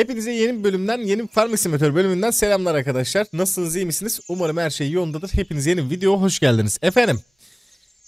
Hepinize yeni bir bölümden, yeni bir Farming Simulator bölümünden selamlar arkadaşlar. Nasılsınız, iyi misiniz? Umarım her şey yolundadır. Hepiniz yeni bir videoya hoş geldiniz. Efendim,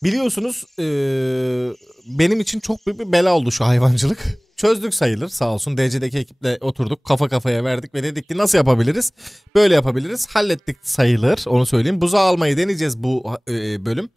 biliyorsunuz eee, benim için çok büyük bir bela oldu şu hayvancılık. Çözdük sayılır sağ olsun. DC'deki ekiple oturduk, kafa kafaya verdik ve dedik ki nasıl yapabiliriz? Böyle yapabiliriz. Hallettik sayılır, onu söyleyeyim. Buzağı almayı deneyeceğiz bu eee, bölüm.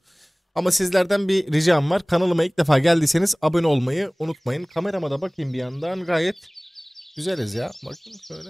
Ama sizlerden bir ricam var. Kanalıma ilk defa geldiyseniz abone olmayı unutmayın. Kamerama bakayım bir yandan gayet güzeliz ya. Bakın şöyle.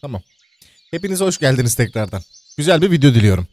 Tamam. Hepiniz hoş geldiniz tekrardan. Güzel bir video diliyorum.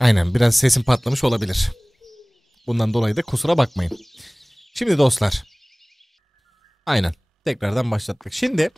Aynen biraz sesim patlamış olabilir. Bundan dolayı da kusura bakmayın. Şimdi dostlar. Aynen. Tekrardan başlattık. Şimdi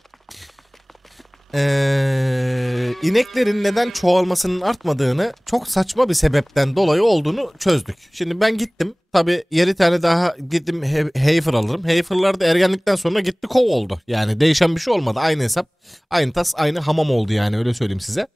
ee, ineklerin neden çoğalmasının artmadığını çok saçma bir sebepten dolayı olduğunu çözdük. Şimdi ben gittim. Tabi yeri tane daha gittim he- Heifer alırım. Heifer'lar da ergenlikten sonra gitti kov oldu. Yani değişen bir şey olmadı. Aynı hesap, aynı tas, aynı hamam oldu yani öyle söyleyeyim size.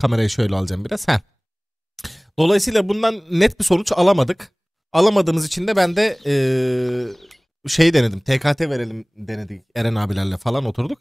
Kamerayı şöyle alacağım biraz. Heh. Dolayısıyla bundan net bir sonuç alamadık. Alamadığımız için de ben de ee, şey denedim. TKT verelim denedik Eren abilerle falan oturduk.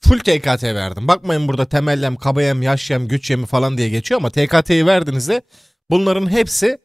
Full TKT verdim. Bakmayın burada temellem, kabayem, yaşyem, güç yemi falan diye geçiyor ama TKT'yi verdiğinizde bunların hepsi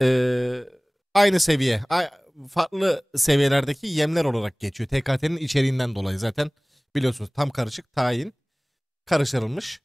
eee, aynı seviye. farklı seviyelerdeki yemler olarak geçiyor. TKT'nin içeriğinden dolayı zaten biliyorsunuz tam karışık tayin karıştırılmış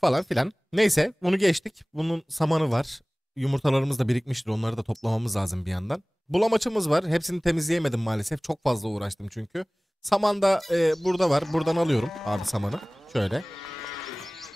falan filan. Neyse bunu geçtik. Bunun samanı var. Yumurtalarımız da birikmiştir. Onları da toplamamız lazım bir yandan. Bulamaçımız var. Hepsini temizleyemedim maalesef. Çok fazla uğraştım çünkü. Saman da e, burada var. Buradan alıyorum abi samanı. Şöyle.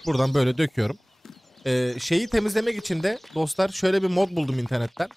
Buradan böyle döküyorum. E, şeyi temizlemek için de dostlar şöyle bir mod buldum internetten.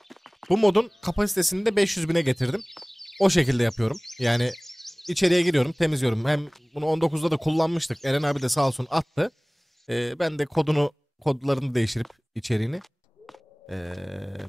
Bu modun kapasitesini de 500 bine getirdim. O şekilde yapıyorum. Yani içeriye giriyorum temizliyorum. Hem bunu 19'da da kullanmıştık. Eren abi de sağ olsun attı. E, ben de kodunu kodlarını değiştirip içeriğini e,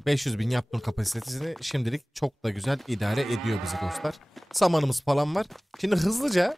500 bin yaptım kapasitesini. Şimdilik çok da güzel idare ediyor bizi dostlar samanımız falan var. Şimdi hızlıca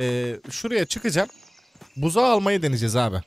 e, şuraya çıkacağım. Buzağı almayı deneyeceğiz abi.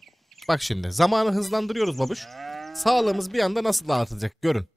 Bak şimdi zamanı hızlandırıyoruz babuş. Sağlığımız bir anda nasıl dağıtılacak görün.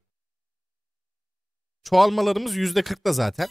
Çoğalmalarımız %40'da zaten.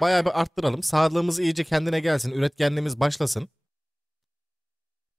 Bayağı bir arttıralım. Sağlığımız iyice kendine gelsin. Üretkenliğimiz başlasın.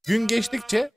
Gün geçtikçe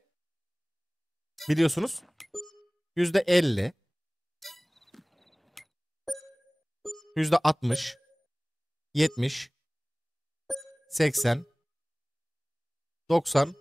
biliyorsunuz %50 %60 70 80 90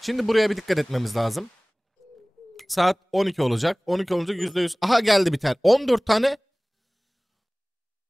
Şimdi buraya bir dikkat etmemiz lazım. Saat 12 olacak. 12 olunca %100. Aha geldi bir tane. 14 tane.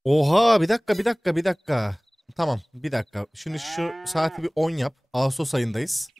Oha bir dakika bir dakika bir dakika. Tamam bir dakika. Şimdi şu saati bir 10 yap. Ağustos ayındayız.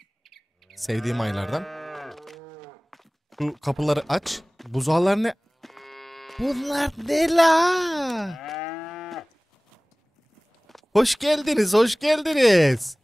Sevdiğim aylardan. Şu kapıları aç. Buzağlar ne? Bunlar ne la? Hoş geldiniz, hoş geldiniz.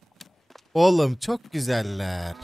Oğlum çok güzeller.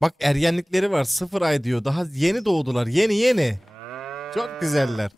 Bak ergenlikleri var, sıfır ay diyor. Daha yeni doğdular, yeni yeni. Çok güzeller.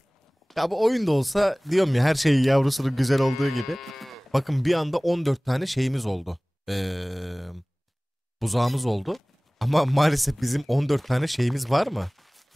Ya bu oyunda olsa diyorum ya her şey yavrusunun güzel olduğu gibi. Bakın bir anda 14 tane şeyimiz oldu. Ee, buzağımız oldu. Ama maalesef bizim 14 tane şeyimiz var mı?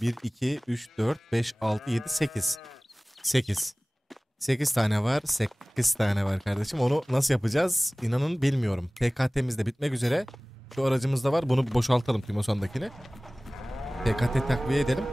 1, 2, 3, 4, 5, 6, 7, 8. 8. 8 tane var. 8 tane var kardeşim. Onu nasıl yapacağız? İnanın bilmiyorum. TKT'miz de bitmek üzere. Şu aracımız da var. Bunu boşaltalım Timosan'dakini. TKT takviye edelim.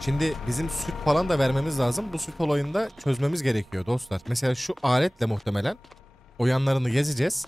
Şimdi bizim süt falan da vermemiz lazım. Bu süt olayını da çözmemiz gerekiyor dostlar. Mesela şu aletle muhtemelen o yanlarını gezeceğiz.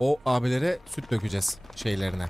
O abilere süt dökeceğiz şeylerine.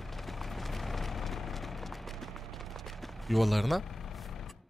yuvalarına.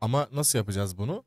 Ama nasıl yapacağız bunu?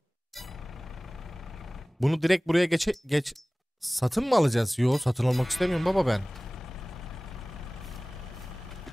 Bunu direkt buraya geçe geç satın mı alacağız? Yo satın almak istemiyorum baba ben.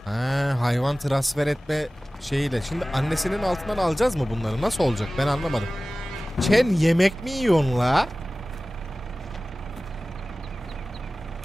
Ha, hayvan transfer etme şeyiyle. Şimdi annesinin altından alacağız mı bunları? Nasıl olacak? Ben anlamadım. Çen yemek mi yiyorsun la?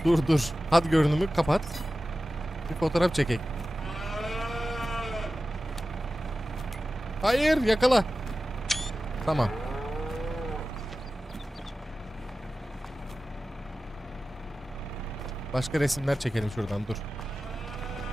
Dur dur. Hadi görünümü kapat. Bir fotoğraf çekek. Hayır yakala. Tamam. Başka resimler çekelim şuradan dur.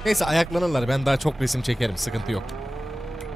Neyse ayaklanırlar ben daha çok resim çekerim sıkıntı yok.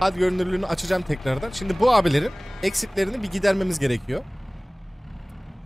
Hadi görünürlüğünü açacağım tekrardan. Şimdi bu abilerin eksiklerini bir gidermemiz gerekiyor.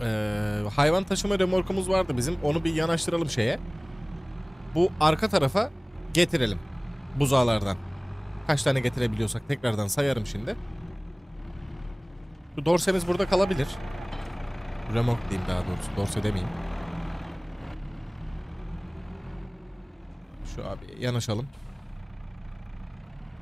Ee, hayvan taşıma remorkumuz vardı bizim. Onu bir yanaştıralım şeye. Bu arka tarafa getirelim. Buzağlardan. Kaç tane getirebiliyorsak tekrardan sayarım şimdi. Bu dorsemiz burada kalabilir. Remork diyeyim daha doğrusu. Dorse demeyeyim. Şu abi yanaşalım.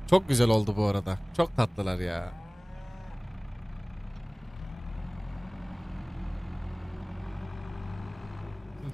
Çok güzel oldu bu arada. Çok tatlılar ya.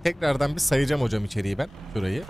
Tekrardan bir sayacağım hocam içeriği ben. Şurayı.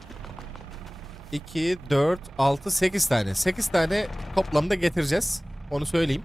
2, 4, 6, 8 tane. 8 tane toplamda getireceğiz. Onu söyleyeyim.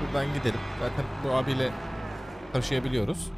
Şuradan gidelim. Zaten bu abiyle taşıyabiliyoruz.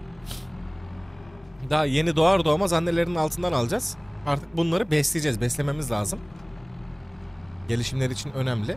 Daha yeni doğar doğmaz annelerinin altından alacağız. Artık bunları besleyeceğiz. Beslememiz lazım. Gelişimler için önemli.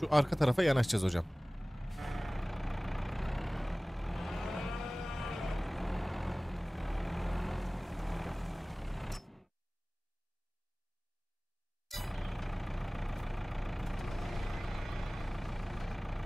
Şu arka tarafa yanaşacağız hocam.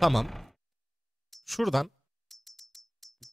Tamam. Şuradan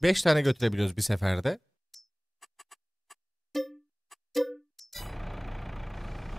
5 tane götürebiliyoruz bir seferde.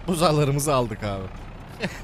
Buzağlarımızı aldık abi.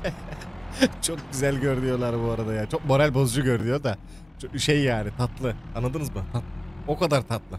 Çok güzel görünüyorlar bu arada ya. Çok moral bozucu görünüyor da. Şey yani tatlı. Anladınız mı? O kadar tatlı.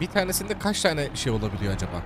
Bir tanesinde kaç tane şey olabiliyor acaba?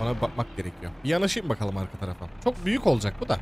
Ona bakmak gerekiyor. Bir yanaşayım bakalım arka tarafa. Çok büyük olacak bu da.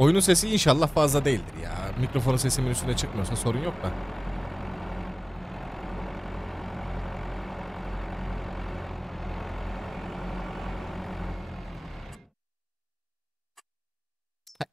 Oyunun sesi inşallah fazla değildir ya. Mikrofonun sesimin üstüne çıkmıyorsa sorun yok da.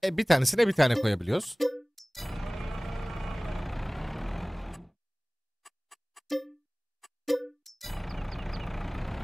E, bir tanesine bir tane koyabiliyoruz.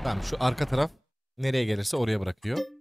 Tamam şu arka taraf nereye gelirse oraya bırakıyor.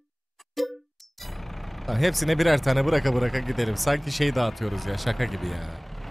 Tamam, hepsine birer tane bıraka bıraka gidelim. Sanki şey dağıtıyoruz ya şaka gibi ya.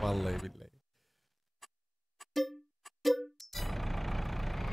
Vallahi billahi.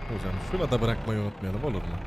Hocam şuna da bırakmayı unutmayalım olur mu?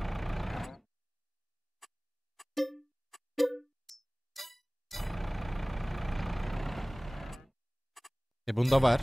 E bunda var.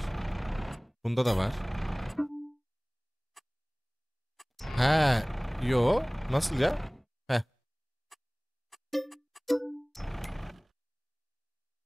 Bunda da var. He, yo. Nasıl ya?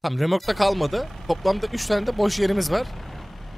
Tamam remorkta kalmadı. Toplamda 3 tane de boş yerimiz var.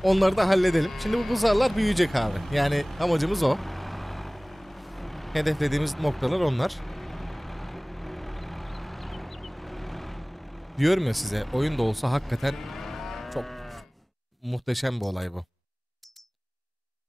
Onları da halledelim. Şimdi bu buzağlar büyüyecek abi. Yani amacımız o. Hedeflediğimiz noktalar onlar. Diyorum ya size oyun da olsa hakikaten çok muhteşem bir olay bu.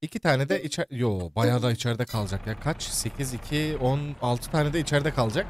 İki tane de içer... Yo bayağı da içeride kalacak ya. Kaç? 8, 2, 10, 6 tane de içeride kalacak.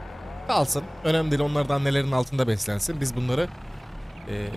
Kalsın. Önemli değil. Onlar da annelerin altında beslensin. Biz bunları eee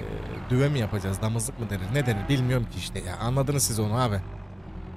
düve mi yapacağız? Damızlık mı denir? Ne denir? Bilmiyorum ki işte ya. Anladınız siz onu abi.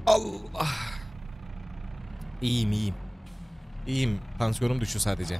Allah. İyiyim iyiyim. İyiyim. Tansiyonum düştü sadece.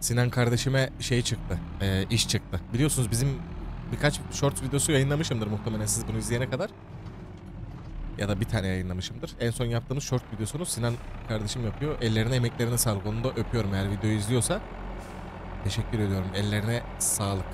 Sinan kardeşime şey çıktı. eee, iş çıktı. Biliyorsunuz bizim birkaç short videosu yayınlamışımdır muhtemelen siz bunu izleyene kadar. Ya da bir tane yayınlamışımdır. En son yaptığımız short videosunu Sinan kardeşim yapıyor. Ellerine emeklerine sağlık. Onu da öpüyorum eğer videoyu izliyorsa. Teşekkür ediyorum. Ellerine sağlık.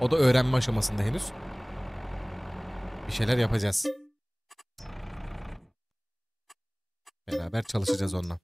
O da öğrenme aşamasında henüz. Bir şeyler yapacağız. Beraber çalışacağız onunla.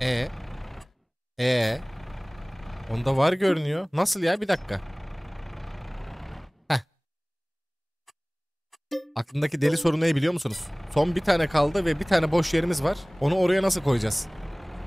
E E Onda var görünüyor. Nasıl ya? Bir dakika. Heh. Aklındaki deli sorun ne biliyor musunuz? Son bir tane kaldı ve bir tane boş yerimiz var. Onu oraya nasıl koyacağız?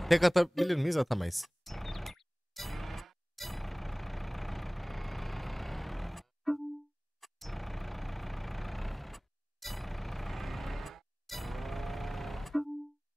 Tek atabilir miyiz? Atamayız.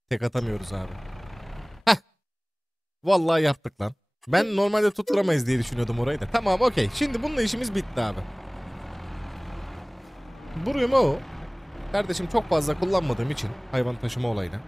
Tek atamıyoruz abi. Vallahi yaptık lan. Ben normalde tutturamayız diye düşünüyordum orayı da. Tamam okey. Şimdi bununla işimiz bitti abi. Bu o. Kardeşim çok fazla kullanmadığım için hayvan taşıma olayını.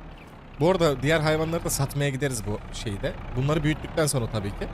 Bu arada diğer hayvanları da satmaya gideriz bu şeyde. Bunları büyüttükten sonra tabii ki.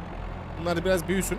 Bunlar biraz büyüsün.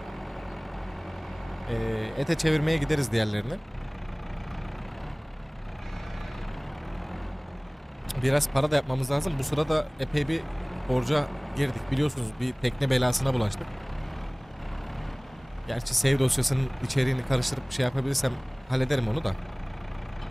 Ee, ete çevirmeye gideriz diğerlerini. Biraz para da yapmamız lazım. Bu sırada epey bir borca girdik. Biliyorsunuz bir tekne belasına bulaştık. Gerçi save dosyasının içeriğini karıştırıp bir şey yapabilirsem hallederim onu da.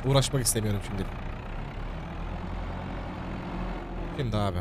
Uğraşmak istemiyorum şimdi. Şimdi abi.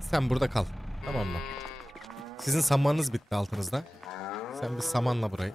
Sen burada kal. Tamam mı? Sizin samanınız bitti altınızda. Sen bir samanla burayı.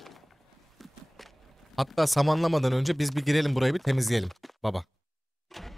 Hatta samanlamadan önce biz bir girelim burayı bir temizleyelim baba.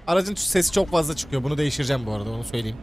Aracın sesi çok fazla çıkıyor. Bunu değiştireceğim bu arada onu söyleyeyim.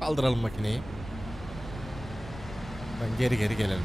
Kaldıralım makineyi. Ben geri geri gelelim.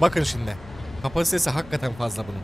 Bakın şimdi. Kapasitesi hakikaten fazla bunun.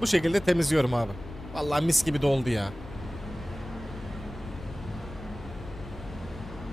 Bu şekilde temizliyorum abi. Vallahi mis gibi doldu ya.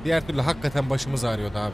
Diğer türlü hakikaten başımız ağrıyordu abi.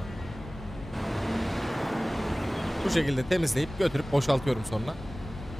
Bu şekilde temizleyip götürüp boşaltıyorum sonra.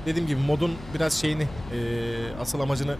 Dediğim gibi modun biraz şeyini eee, asıl amacını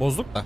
bozduk da.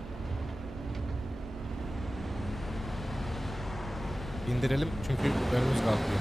İndirelim çünkü önümüz kalkıyor.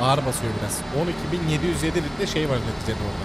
Ağır basıyor biraz. 12.707 litre şey var neticede orada.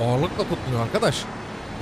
Ağırlık da tutmuyor arkadaş.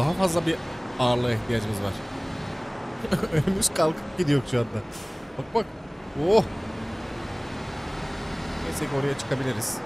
Daha fazla bir ağırlığa ihtiyacımız var. Önümüz kalkıp gidiyor şu anda. Bak bak. Oh. Neyse ki oraya çıkabiliriz.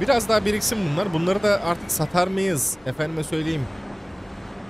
Biraz daha biriksin bunlar. Bunları da artık satar mıyız? Efendime söyleyeyim.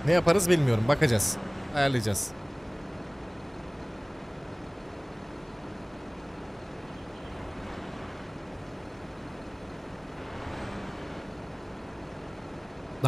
Ne yaparız bilmiyorum. Bakacağız. Ayarlayacağız.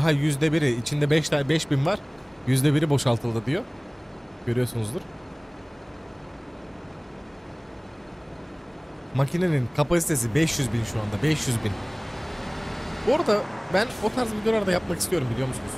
Daha yüzde biri. içinde 5 tane 5000 var. Yüzde biri boşaltıldı diyor. Görüyorsunuzdur. Makinenin kapasitesi 500 bin şu anda. 500 bin. Bu arada ben o tarz videolar da yapmak istiyorum biliyor musunuz?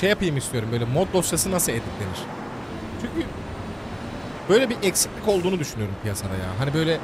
Şey yapayım istiyorum böyle mod dosyası nasıl editlenir? Çünkü böyle bir eksiklik olduğunu düşünüyorum piyasada ya. Hani böyle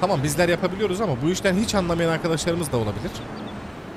tamam bizler yapabiliyoruz ama bu işten hiç anlamayan arkadaşlarımız da olabilir.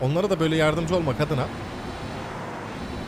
Onlara da böyle yardımcı olmak adına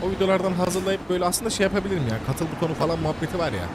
o videolardan hazırlayıp böyle aslında şey yapabilirim ya. Katıl butonu falan muhabbeti var ya.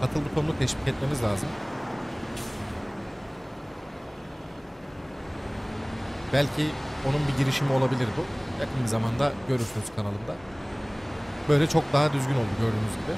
Katıl butonunu teşvik etmemiz lazım. Belki onun bir girişimi olabilir bu. Yakın bir zamanda görürsünüz kanalımda. Böyle çok daha düzgün oldu gördüğünüz gibi.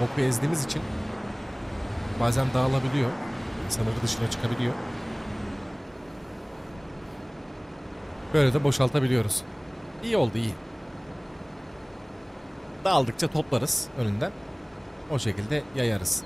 Boku ezdiğimiz için bazen dağılabiliyor. Sınırı dışına çıkabiliyor. Böyle de boşaltabiliyoruz. İyi oldu iyi. Dağıldıkça toplarız önünden. O şekilde yayarız.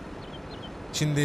Şimdi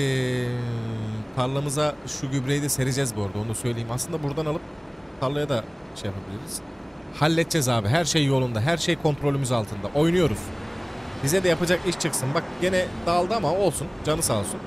tarlamıza şu gübreyi de sereceğiz bu arada onu söyleyeyim. Aslında buradan alıp tarlaya da şey yapabiliriz. Halledeceğiz abi. Her şey yolunda. Her şey kontrolümüz altında. Oynuyoruz. Bize de yapacak iş çıksın. Bak gene dağıldı ama olsun. Canı sağ olsun.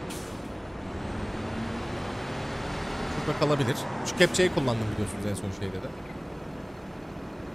Şurada kalabilir. Şu kepçeyi kullandım biliyorsunuz en son şeyde de.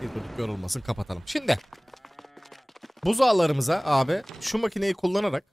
Bir durduk yorulmasın kapatalım. Şimdi buzağlarımıza abi şu makineyi kullanarak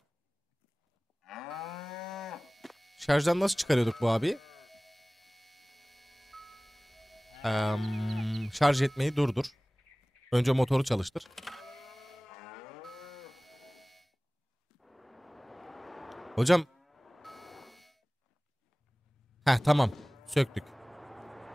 şarjdan nasıl çıkarıyorduk bu abi? Ee, şarj etmeyi durdur. Önce motoru çalıştır. Hocam. Heh tamam. Söktük.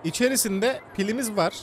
İçerisinde pilimiz var.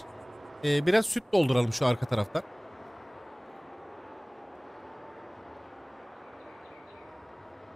Ee, biraz süt dolduralım şu arka taraftan.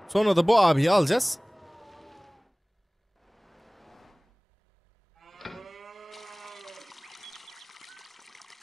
Sonra da bu abiyi alacağız.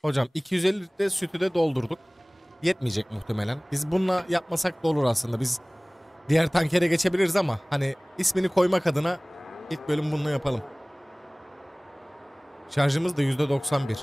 Hocam 250 litre sütü de doldurduk. Yetmeyecek muhtemelen. Biz bununla yapmasak da olur aslında. Biz diğer tankere geçebiliriz ama hani ismini koymak adına ilk bölüm bununla yapalım. Şarjımız da %91.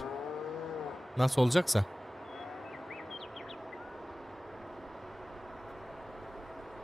Nasıl olacaksa.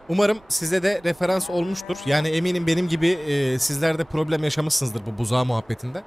Umarım size de referans olmuştur. Yani eminim benim gibi e, sizler de problem yaşamışsınızdır bu buzağı muhabbetinde.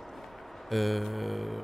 Ee,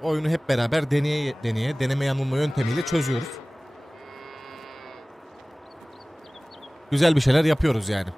oyunu hep beraber deneye deneye deneme yanılma yöntemiyle çözüyoruz. Güzel bir şeyler yapıyoruz yani.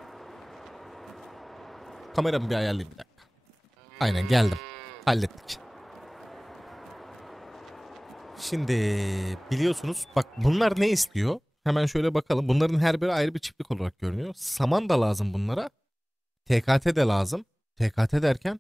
Kameramı bir ayarlayayım bir dakika. Aynen geldim. Hallettik. Şimdi biliyorsunuz bak bunlar ne istiyor? Hemen şöyle bakalım. Bunların her biri ayrı bir çiftlik olarak görünüyor. Saman da lazım bunlara. TKT de lazım. TKT derken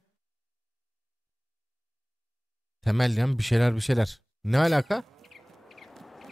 temelleyen bir şeyler bir şeyler. Ne alaka?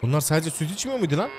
Bunlar sadece süt içmiyor muydu lan?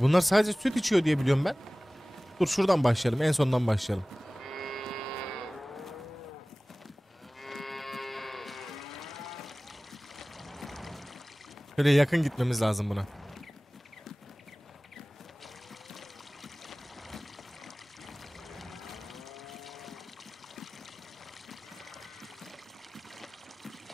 Bunlar sadece süt içiyor diye biliyorum ben. Dur şuradan başlayalım. En sondan başlayalım. Şöyle yakın gitmemiz lazım buna.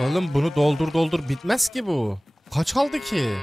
Oğlum bunu doldur doldur bitmez ki bu. Kaç aldı ki?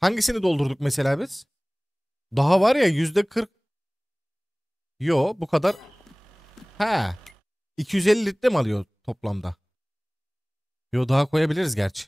Hangisini doldurduk mesela biz? Daha var ya yüzde kırk. Yo bu kadar. Ha. 250 litre mi alıyor toplamda? Yo daha koyabiliriz gerçi.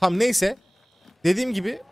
Tam neyse. Dediğim gibi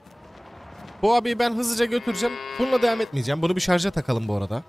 bu abiyi ben hızlıca götüreceğim. Bununla devam etmeyeceğim. Bunu bir şarja takalım bu arada.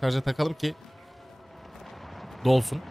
Şarja takalım ki dolsun.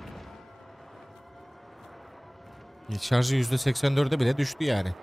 Şarjı %84'e bile düştü yani.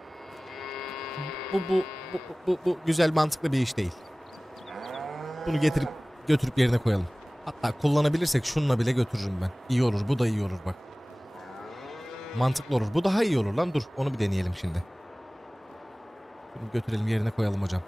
Bu, bu, bu, bu, bu güzel mantıklı bir iş değil. Bunu getirip götürüp yerine koyalım. Hatta kullanabilirsek şununla bile götürürüm ben. İyi olur bu da iyi olur bak. Mantıklı olur. Bu daha iyi olur lan dur onu bir deneyelim şimdi. Bunu götürelim yerine koyalım hocam.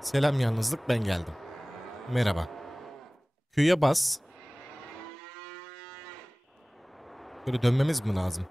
Selam yalnızlık ben geldim. Merhaba. Q'ya bas. Böyle dönmemiz mi lazım?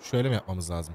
Şöyle mi yapmamız lazım?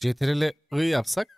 CTRL I yapsak?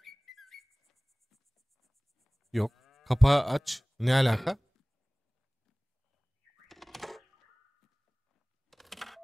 Yok. Kapağı aç. Ne alaka?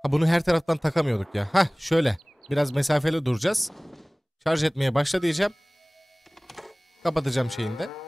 Ha bunu her taraftan takamıyorduk ya. Ha şöyle. Biraz mesafeli duracağız. Şarj etmeye başla diyeceğim. Kapatacağım şeyinde.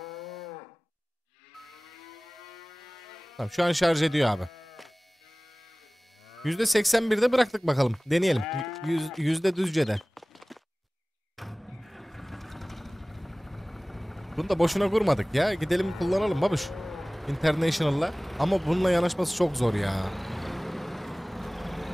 Tamam şu an şarj ediyor abi. %81'de bıraktık bakalım. Deneyelim. Yüz, yüzde düzce de. Bunu da boşuna kurmadık ya. Gidelim kullanalım babuş. International'la. Ama bununla yanaşması çok zor ya.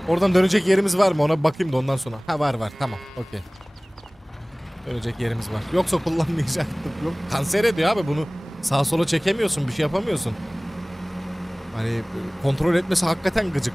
Oradan dönecek yerimiz var mı? Ona bakayım da ondan sonra. Ha var var tamam. Okey. Dönecek yerimiz var. Yoksa kullanmayacaktım. Yok kanser ediyor abi bunu. Sağa sola çekemiyorsun. Bir şey yapamıyorsun. Hani kontrol etmesi hakikaten gıcık.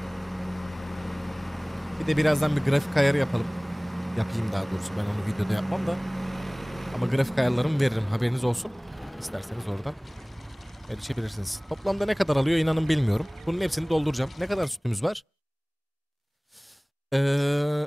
Bir de birazdan bir grafik ayarı yapalım. Yapayım daha doğrusu. Ben onu videoda yapmam da. Ama grafik ayarlarımı veririm. Haberiniz olsun. İsterseniz oradan erişebilirsiniz. Toplamda ne kadar alıyor inanın bilmiyorum. Bunun hepsini dolduracağım. Ne kadar sütümüz var? Ee,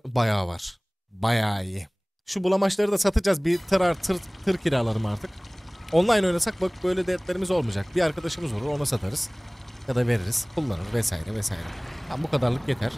bayağı var. Bayağı iyi. Şu bulamaçları da satacağız. Bir tır, tır, tır kiralarım artık. Online oynasak bak böyle dertlerimiz olmayacak. Bir arkadaşımız olur ona satarız. Ya da veririz. Kullanır vesaire vesaire. Tamam bu kadarlık yeter.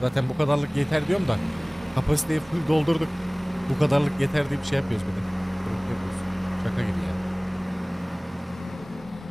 Zaten bu kadarlık yeter diyorum da kapasiteyi full doldurduk. Bu kadarlık yeter diye bir şey yapıyoruz bir de. Yapıyoruz. Şaka gibi ya.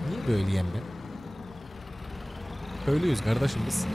Niye böyleyim ben? Köylüyüz kardeşim biz.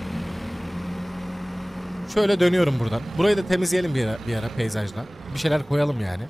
Şöyle dönüyorum buradan. Burayı da temizleyelim bir ara, bir ara peyzajla. Bir şeyler koyalım yani.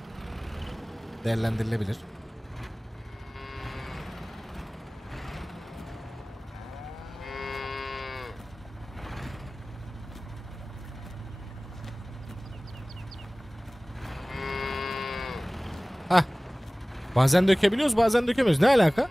Değerlendirilebilir. Bazen dökebiliyoruz bazen dökemiyoruz. Ne alaka?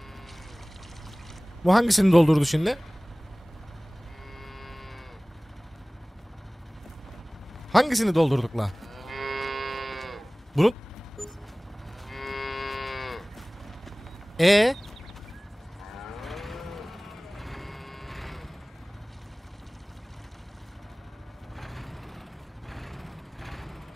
Bu hangisini doldurdu şimdi? Hangisini doldurduk la? Bunu... E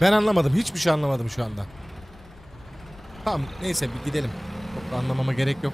Ben anlamadım. Hiçbir şey anlamadım şu anda. Tamam neyse bir gidelim. Çok anlamama gerek yok.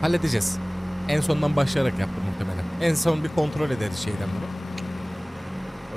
Halledeceğiz. En sondan başlayarak yaptım muhtemelen. En son bir kontrol ederiz şeyden bunu.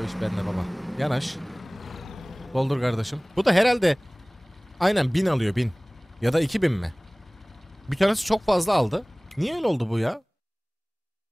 O iş bende baba. Yanaş. Doldur kardeşim. Bu da herhalde aynen 1000 alıyor 1000. Ya da 2000 mi? Bir tanesi çok fazla aldı. Niye öyle oldu bu ya?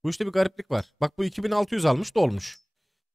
Bu işte bir gariplik var. Bak bu 2600 almış da olmuş.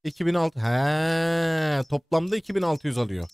2006 he toplamda 2600 alıyor.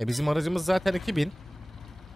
E bizim aracımız zaten 2000.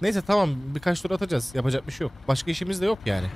Neyse tamam birkaç tur atacağız. Yapacak bir şey yok. Başka işimiz de yok yani.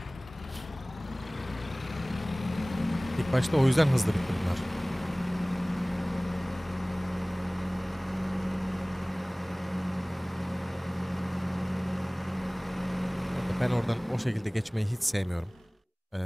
İlk başta o yüzden hızlı bitti bunlar. Ben oradan o şekilde geçmeyi hiç sevmiyorum. Ee,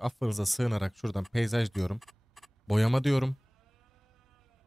affınıza sığınarak şuradan peyzaj diyorum. Boyama diyorum.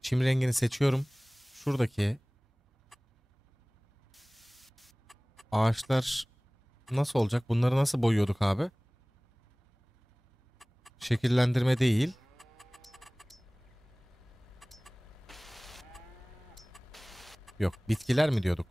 Çim rengini seçiyorum. Şuradaki ağaçlar nasıl olacak? Bunları nasıl boyuyorduk abi? Şekillendirme değil. Yok bitkiler mi diyorduk?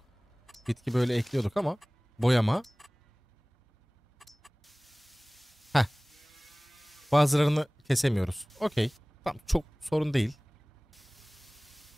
Bitki böyle ekliyorduk ama boyama. Bazılarını kesemiyoruz. Okey. Tamam çok sorun değil.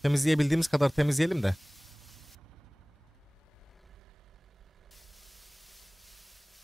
Temizleyebildiğimiz kadar temizleyelim de.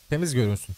Temiz görünsün.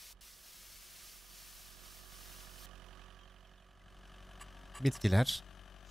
Bitkiler.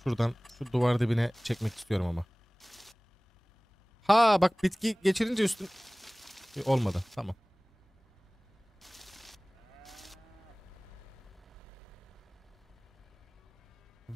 Şuradan şu duvar dibine çekmek istiyorum ama. Ha bak bitki geçirince üstün... Olmadı. Tamam.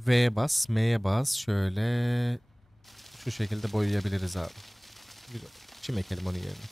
V bas, M'ye bas. Şöyle şu şekilde boyayabiliriz abi. Güzel. Çim ekelim onun yerine.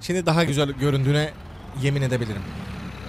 Şimdi daha güzel göründüğüne yemin edebilirim.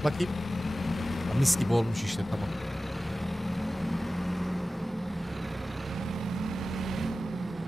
Bakayım. Mis gibi olmuş işte tamam.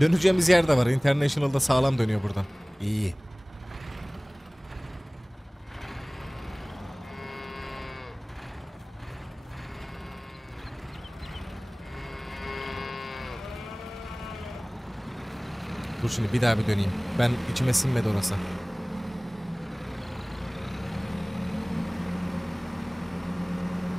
Döneceğimiz yer de var. International'da sağlam dönüyor buradan. İyi. Dur şimdi bir daha bir döneyim. Ben içime sinmedi orası.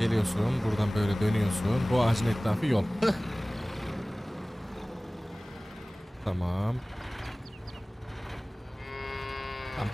Geliyorsun buradan böyle dönüyorsun. Bu ağacın etrafı yol. tamam.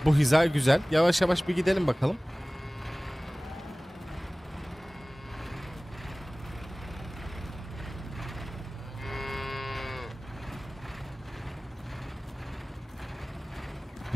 Bu hiza güzel. Yavaş yavaş bir gidelim bakalım.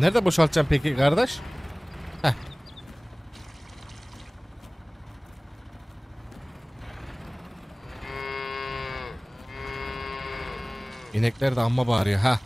Nerede boşaltacağım peki kardeş? Heh. İnekler de amma bağırıyor ha.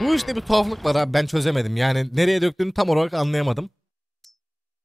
Bu işte bir tuhaflık var abi ben çözemedim. Yani nereye döktüğünü tam olarak anlayamadım.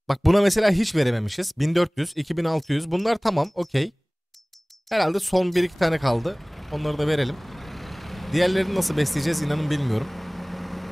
Bak buna mesela hiç verememişiz. 1400, 2600 bunlar tamam okey. Herhalde son 1-2 tane kaldı. Onları da verelim. Diğerlerini nasıl besleyeceğiz inanın bilmiyorum.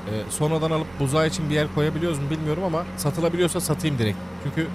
Ee, sonradan alıp buzağı için bir yer koyabiliyoruz mu bilmiyorum ama satılabiliyorsa satayım direkt. Çünkü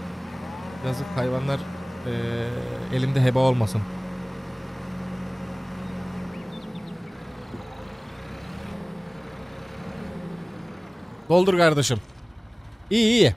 yazık hayvanlar ee, elimde heba olmasın. Doldur kardeşim. İyi iyi.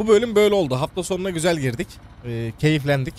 Bu bölüm böyle oldu. Hafta sonuna güzel girdik. Ee, keyiflendik.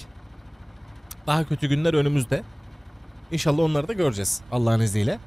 Daha kötü günler önümüzde. İnşallah onları da göreceğiz. Allah'ın izniyle.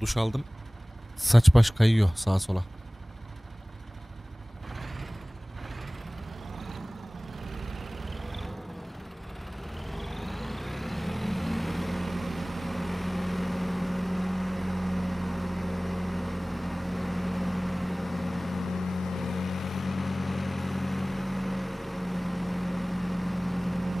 Duş aldım. Saç baş kayıyor sağa sola.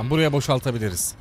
Tamam buraya boşaltabiliriz.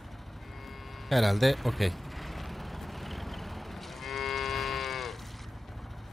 Herhalde okey.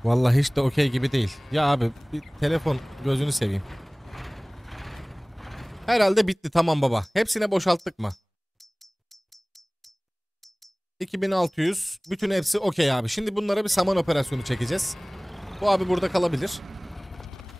Vallahi hiç de okey gibi değil. Ya abi bir telefon gözünü seveyim. Herhalde bitti tamam baba. Hepsine boşalttık mı? 2600. Bütün hepsi okey abi. Şimdi bunlara bir saman operasyonu çekeceğiz. Bu abi burada kalabilir.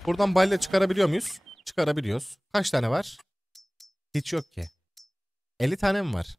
Buradan balya çıkarabiliyor muyuz? Çıkarabiliyoruz. Kaç tane var? Hiç yok ki. 50 tane mi var?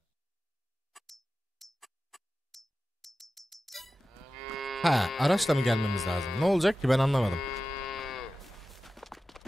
Ha araçla mı gelmemiz lazım? Ne olacak ki ben anlamadım.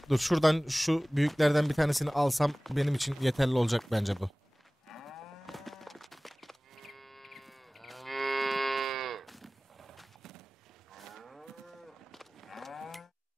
Dur şuradan şu büyüklerden bir tanesini alsam benim için yeterli olacak bence bu.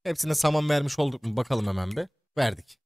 Hepsine saman vermiş olduk mu bakalım hemen bir. Verdik.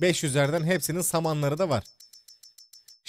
500'lerden hepsinin samanları da var.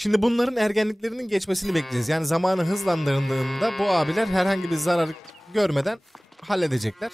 Şimdi bunların ergenliklerinin geçmesini bekleyeceğiz. Yani zamanı hızlandırıldığında bu abiler herhangi bir zarar görmeden halledecekler.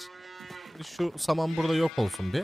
Şu saman burada yok olsun bir.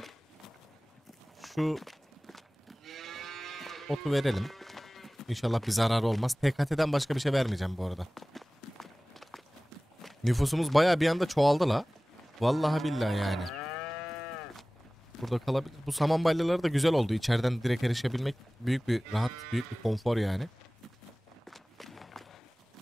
Şu otu verelim. İnşallah bir zarar olmaz. TKT'den başka bir şey vermeyeceğim bu arada. Nüfusumuz baya bir anda çoğaldı la. Vallahi billahi yani. Burada kalabilir. Bu saman balyaları da güzel oldu. İçeriden direkt erişebilmek büyük bir rahat, büyük bir konfor yani.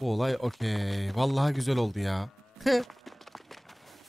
Bu olay okey. Vallahi güzel oldu ya.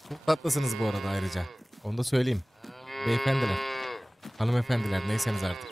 Çok tatlısınız bu arada ayrıca. Onu da söyleyeyim. Beyefendiler. Hanımefendiler neyseniz artık.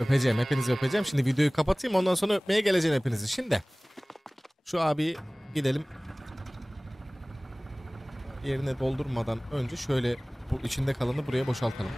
Öpeceğim. Hepinizi öpeceğim. Şimdi videoyu kapatayım. Ondan sonra öpmeye geleceğim hepinizi. Şimdi. Şu abi gidelim. Yerine doldurmadan önce şöyle bu içinde kalanı buraya boşaltalım.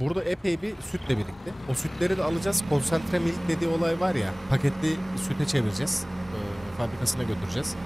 Burada epey bir sütle birlikte. O sütleri de alacağız. Konsantre milk dediği olay var ya. Paketli süte çevireceğiz. Ee, fabrikasına götüreceğiz.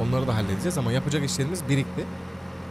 Onları da halledeceğiz ama yapacak işlerimiz birikti.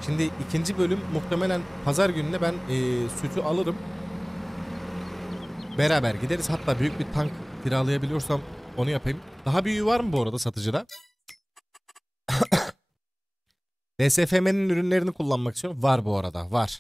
Şimdi ikinci bölüm muhtemelen pazar gününe ben e, sütü alırım. Beraber gideriz. Hatta büyük bir tank kiralayabiliyorsam onu yapayım. Daha büyüğü var mı bu arada satıcıda? DSFM'nin ürünlerini kullanmak istiyorum. Var bu arada. Var.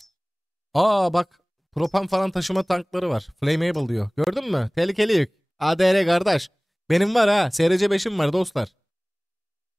Aa bak. Propan falan taşıma tankları var. Flammable diyor. Gördün mü? Tehlikeli yük. ADR kardeş. Benim var ha. SRC 5'im var dostlar.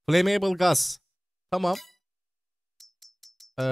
Flammable gaz. Tamam. Ee,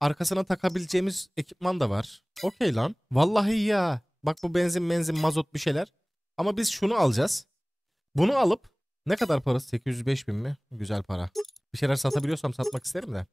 arkasına takabileceğimiz ekipman da var. Okey lan. Vallahi ya. Bak bu benzin benzin mazot bir şeyler. Ama biz şunu alacağız. Bunu alıp ne kadar parası? 805 bin mi? Güzel para. Bir şeyler satabiliyorsam satmak isterim de.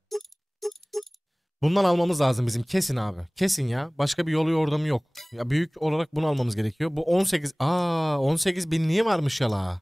Bundan almamız lazım bizim. Kesin abi. Kesin ya. Başka bir yolu yordamı yok. Ya büyük olarak bunu almamız gerekiyor. Bu 18... Aa 18 bin niye varmış ya la?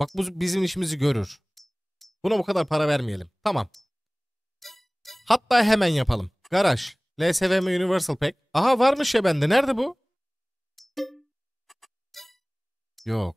Bak bu bizim işimizi görür. Buna bu kadar para vermeyelim. Tamam. Hatta hemen yapalım. Garaj. LSVM Universal Pack. Aha varmış ya bende. Nerede bu? Yok.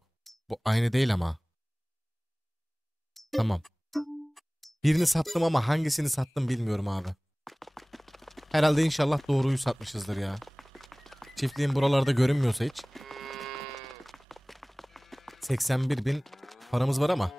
Bu aynı değil ama. Tamam. Birini sattım ama hangisini sattım bilmiyorum abi. Herhalde inşallah doğruyu satmışızdır ya. Çiftliğin buralarda görünmüyorsa hiç. 81 bin paramız var ama.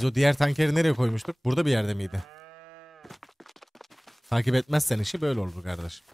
Biz o diğer tankeri nereye koymuştuk? Burada bir yerde miydi? Takip etmezsen işi böyle olur kardeş.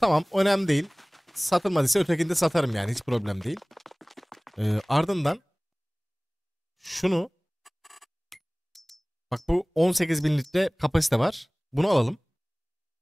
Tamam önemli değil. Satılmadıysa ötekinde satarım yani hiç problem değil. Ee, ardından şunu bak bu 18 bin litre kapasite var. Bunu alalım.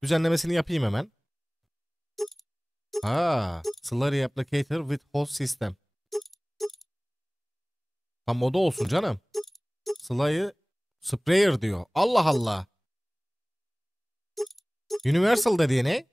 Düzenlemesini yapayım hemen. Ha, slurry applicator with hose system. Tam moda olsun canım. Slurry sprayer diyor. Allah Allah. Universal dediği ne?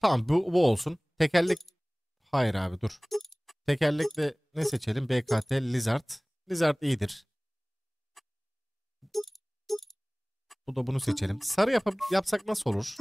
Tamam bu, bu olsun. Tekerlek hayır abi dur. Tekerlekle ne seçelim? BKT Lizard. Lizard iyidir. Bu da bunu seçelim. Sarı yap yapsak nasıl olur?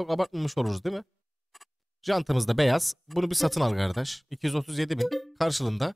Çok abartmamış oluruz değil mi? Jantımız da beyaz. Bunu bir satın al kardeş. 237 bin. Karşılığında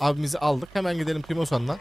abimizi aldık. Hemen gidelim Timosan'la.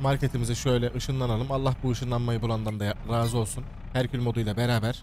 Marketimize şöyle ışınlanalım. Allah bu ışınlanmayı bulandan da razı olsun. Herkül moduyla beraber.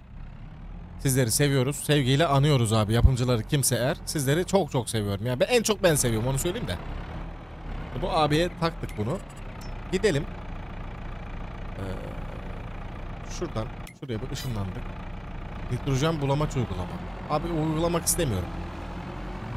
Sizleri seviyoruz. Sevgiyle anıyoruz abi. Yapımcıları kimse eğer. Sizleri çok çok seviyorum. Yani ben, en çok ben seviyorum onu söyleyeyim de. Bu abiye taktık bunu. Gidelim. Ee, şuradan şuraya bir ışınlandık. Nitrojen bulamaç uygulama. Abi uygulamak istemiyorum.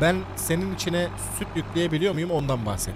Ben senin içine süt yükleyebiliyor muyum ondan bahset.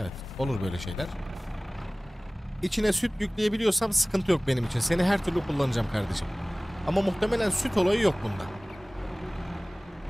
Evet olur böyle şeyler. İçine süt yükleyebiliyorsam sıkıntı yok benim için. Seni her türlü kullanacağım kardeşim. Ama muhtemelen süt olayı yok bunda.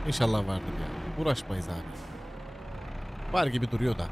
İnşallah vardır ya. Uğraşmayız abi. Var gibi duruyor da.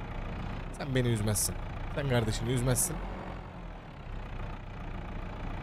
Sen beni üzmezsin. Sen kardeşini üzmezsin.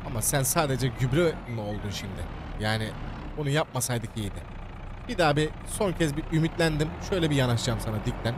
Ama sen sadece gübre mi oldun şimdi? Yani onu yapmasaydık iyiydi. Bir daha bir son kez bir ümitlendim. Şöyle bir yanaşacağım sana dikten.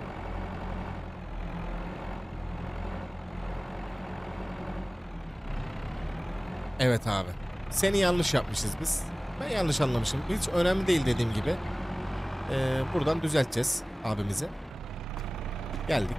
Evet abi. Seni yanlış yapmışız biz. Ben yanlış anlamışım. Hiç önemli değil dediğim gibi. Ee, buradan düzelteceğiz abimizi. Geldik.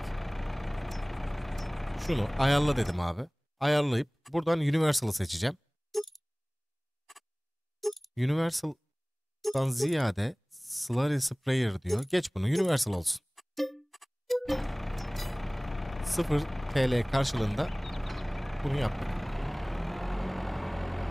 Şunu ayarla dedim abi. Ayarlayıp buradan Universal'ı seçeceğim. Universal'dan ziyade Slurry Sprayer diyor. Geç bunu Universal olsun. 0 TL karşılığında bunu yaptık.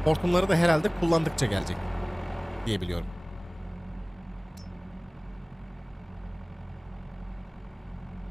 Hortumları da herhalde kullandıkça gelecek diye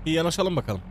Bir yanaşalım bakalım.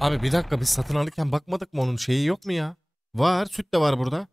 Abi bir dakika biz satın alırken bakmadık mı onun şeyi yok mu ya? Var süt de var burada.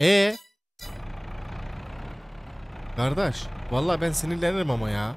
E Kardeş vallahi ben sinirlenirim ama ya.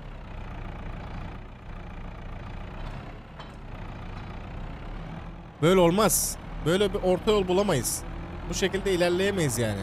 Böyle olmaz. Böyle bir orta yol bulamayız. Bu şekilde ilerleyemeyiz yani.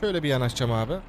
Şöyle bir yanaşacağım abi.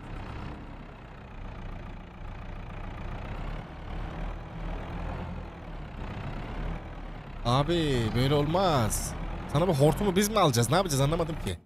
Abi böyle olmaz. Sana bu hortumu biz mi alacağız? Ne yapacağız anlamadım ki.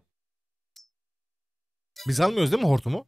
Biz almıyoruz değil mi hortumu?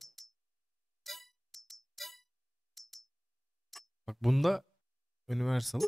Bak bunda Universal.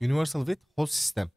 Universal with host system.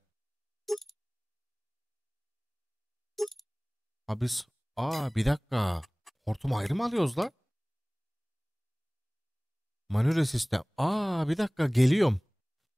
Abi biz... Aa bir dakika. Hortum ayrı mı alıyoruz la? Manüre sistem. Aa bir dakika geliyorum.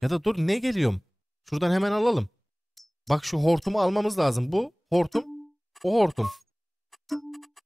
Ya da dur ne geliyorum? Şuradan hemen alalım. Bak şu hortumu almamız lazım. Bu hortum. O hortum.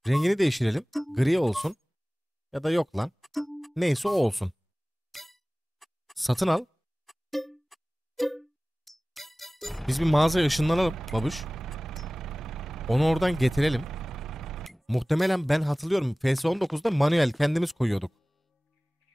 Rengini değiştirelim. Gri olsun. Ya da yok lan. Neyse o olsun. Satın al. Biz bir mağazaya ışınlanalım babuş. Onu oradan getirelim. Muhtemelen ben hatırlıyorum. FS19'da manuel kendimiz koyuyorduk.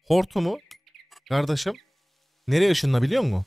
Hortumu kardeşim nereye ışınla musun?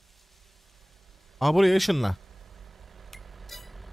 Aa buraya ışınla.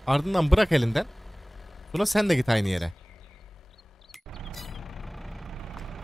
Ardından bırak elinden. Sonra sen de git aynı yere.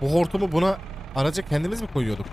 Bu hortumu buna araca kendimiz mi koyuyorduk?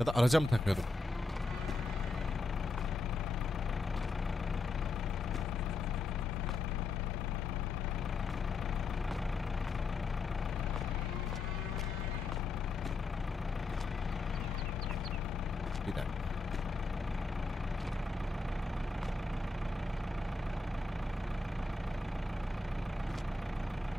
Ya da araca mı dakika.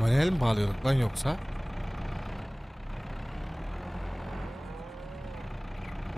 Manuel mi bağlıyorduk lan yoksa?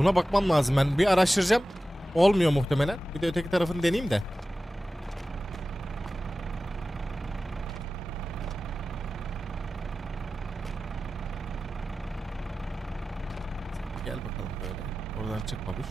Buna bakmam lazım ben. Bir araştıracağım. Olmuyor muhtemelen. Bir de öteki tarafını deneyeyim de. Gel bakalım böyle. Oradan çık babuş.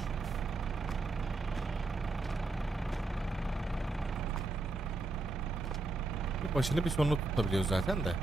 Bir başını bir sonunu tutabiliyor zaten de.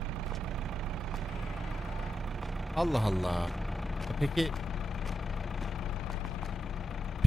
Allah Allah. E Peki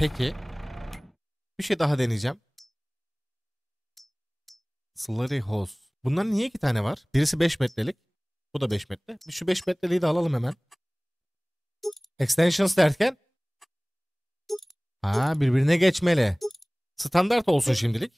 Peki bir şey daha deneyeceğim. Slurry Hose. Bunların niye iki tane var? Birisi 5 metrelik. Bu da 5 metre. Şu 5 metreliği de alalım hemen. Extensions derken? Ha birbirine geçmeli. Standart olsun şimdilik.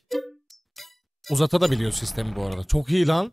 Uzatabiliyor sistemi bu arada. Çok iyi lan.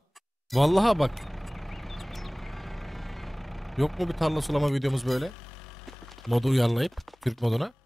Vallahi bak. Yok mu bir tarla sulama videomuz böyle? Modu uyarlayıp Türk moduna.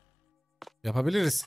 Yapabiliriz.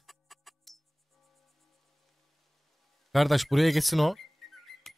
Kardeş buraya geçsin o.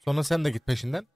Sonra sen de git peşinden.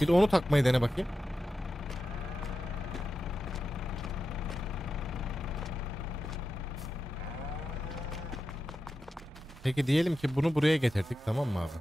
Bir de onu takmayı dene bakayım. Peki diyelim ki bunu buraya getirdik tamam mı abi?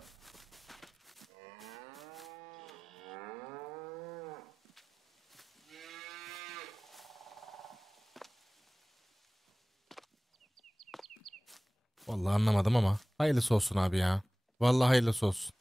Vallahi anlamadım ama hayırlısı olsun abi ya. Vallahi hayırlısı olsun.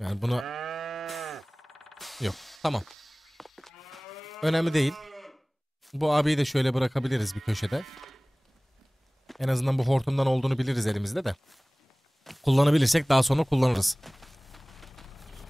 Yani buna yok tamam. Önemli değil. Bu abiyi de şöyle bırakabiliriz bir köşede. En azından bu hortumdan olduğunu biliriz elimizde de. Kullanabilirsek daha sonra kullanırız.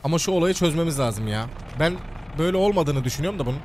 Ama şu olayı çözmemiz lazım ya. Ben böyle olmadığını düşünüyorum da bunun.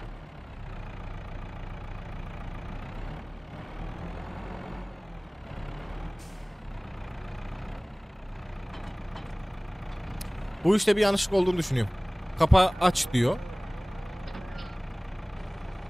Bu işte bir yanlışlık olduğunu düşünüyorum. Kapağı aç diyor.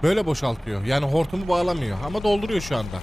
Böyle boşaltıyor. Yani hortumu bağlamıyor ama dolduruyor şu anda.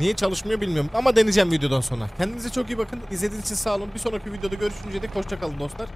Niye çalışmıyor bilmiyorum ama deneyeceğim videodan sonra. Kendinize çok iyi bakın. İzlediğiniz için sağ olun. Bir sonraki videoda görüşünceye dek hoşçakalın dostlar.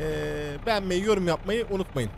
Ee, beğenmeyi, yorum yapmayı unutmayın.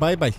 Bay bay.